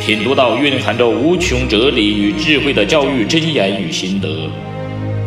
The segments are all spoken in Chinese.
品读到蕴含着无穷哲理与智慧的教育箴言与心得，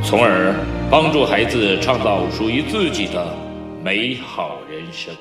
从而帮助孩子创造属于自己的美好人生。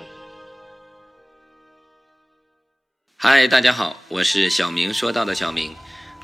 嗨，大家好，我是小明说到的小明。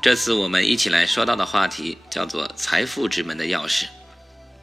这次我们一起来说到的话题叫做“财富之门的钥匙”。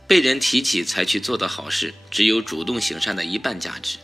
被人提起才去做的好事，只有主动行善的一半价值。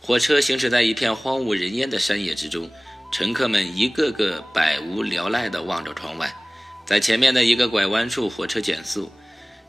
火车行驶在一片荒无人烟的山野之中。乘客们一个个百无聊赖地望着窗外，在前面的一个拐弯处，火车减速，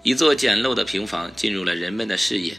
一座简陋的平房进入了人们的视野。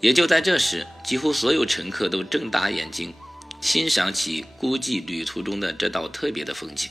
也就在这时，几乎所有乘客都睁大眼睛，欣赏起孤寂旅途中的这道特别的风景。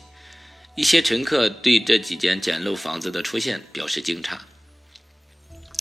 一些乘客对这几间简陋房子的出现表示惊诧，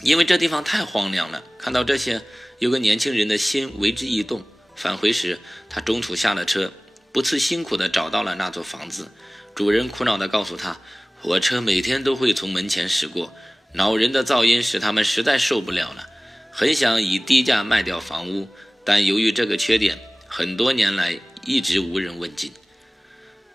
因为这地方太荒凉了。看到这些，有个年轻人的心为之一动。返回时，他中途下了车。不辞辛苦地找到了那座房子，主人苦恼地告诉他，火车每天都会从门前驶过，恼人的噪音使他们实在受不了了，很想以低价卖掉房屋，但由于这个缺点，很多年来一直无人问津。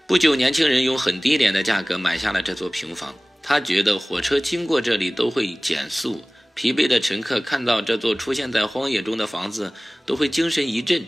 不久，年轻人用很低廉的价格买下了这座平房，他觉得火车经过这里都会减速，疲惫的乘客看到这座出现在荒野中的房子，都会精神一振。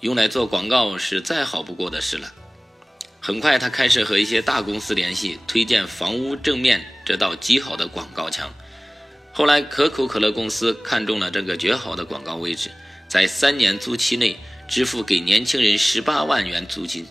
用来做广告是再好不过的事了。很快，他开始和一些大公司联系，推荐房屋正面这道极好的广告墙。后来，可口可乐公司看中了这个绝好的广告位置，在三年租期内支付给年轻人十八万元租金。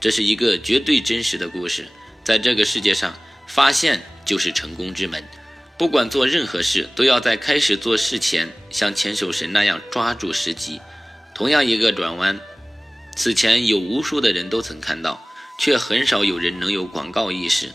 这是一个绝对真实的故事。在这个世界上，发现就是成功之门。不管做任何事，都要在开始做事前，像牵手神那样抓住时机。同样一个转弯，此前有无数的人都曾看到，却很少有人能有广告意识，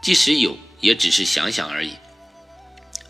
即使有，也只是想想而已。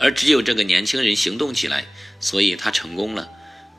而只有这个年轻人行动起来，所以他成功了。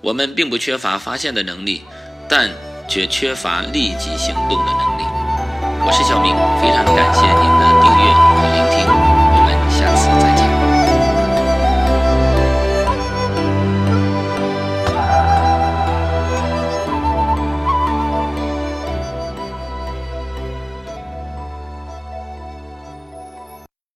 我们并不缺乏发现的能力，但却缺乏立即行动的能力。我是小明，非常感谢您的。